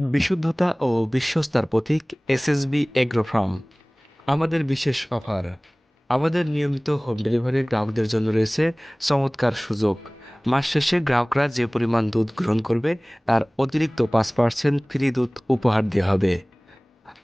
বিশুদ্ধতা ও বিশ্বস্তার প্রতীক এসএসবি এগ্রো ফার্ম আমাদের বিশেষ অফার। আমাদের নিয়মিত হোম ডেলিভারি গ্রাহকদের জন্য রয়েছে চমৎকার সুযোগ। মাস শেষে গ্রাহকরা যে পরিমাণ দুধ গ্রহণ করবে, তার অতিরিক্ত পাঁচ পার্সেন্ট ফ্রি দুধ উপহার দেওয়া হবে।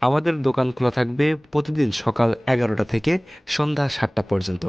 আমাদের দোকান খোলা থাকবে প্রতিদিন সকাল এগারোটা থেকে সন্ধ্যা সাতটা পর্যন্ত।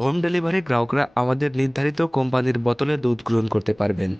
হোম ডেলিভারি গ্রাহকরা আমাদের নির্ধারিত কোম্পানির বোতলে দুধ গ্রহণ করতে পারবেন।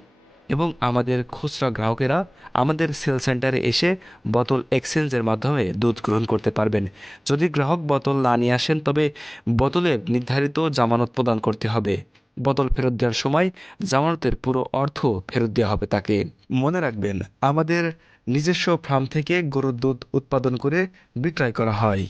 এবং আমাদের খুচরা গ্রাহকেরা আমাদের সেল সেন্টারে এসে বোতল এক্সচেঞ্জের মাধ্যমে দুধ গ্রহণ করতে পারবেন। যদি গ্রাহক বোতল না নিয়ে আসেন, তবে বোতলের নির্ধারিত জামানত প্রদান করতে হবে। বোতল ফেরত দেওয়ার সময় জামানতের পুরো অর্থ ফেরত দেওয়া হবে তাকে। মনে রাখবেন, আমাদের নিজস্ব ফার্ম থেকে গরুর দুধ উৎপাদন করে বিক্রয় করা হয়।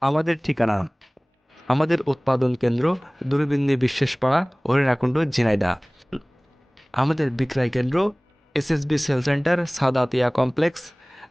আমাদের ঠিকানা, আমাদের উৎপাদন কেন্দ্র দূরবীন্দি বিশ্বাসপাড়া হরিণাকুণ্ড ঝিনাইদা আমাদের বিক্রয় কেন্দ্র, SSB sale centre, Sadatia complex,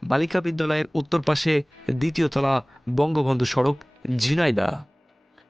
বালিকা বিদ্যালয়ের উত্তর পাশে দ্বিতীয় তলা বঙ্গবন্ধু সড়ক, ঝিনাইদা।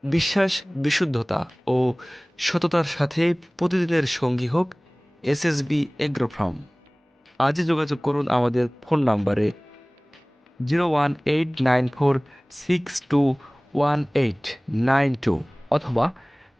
বিশ্বাস, বিশুদ্ধতা ও সততার সাথে প্রতিদিনের সঙ্গী হোক এসএসবি এগ্রো ফার্ম আজই যোগাযোগ করুন আমাদের ফোন নাম্বারে zero one eight nine four six two one eight nine two অথবা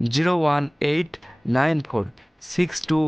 zero one eight nine four six two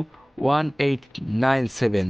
one eight nine seven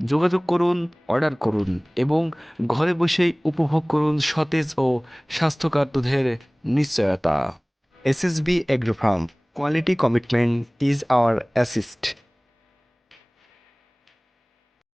যোগাযোগ করুন অর্ডার করুন এবং ঘরে বসেই উপভোগ করুন সতেজ ও স্বাস্থ্যকর দুধের নিশ্চয়তা। SSB agro farm quality commitment is our asset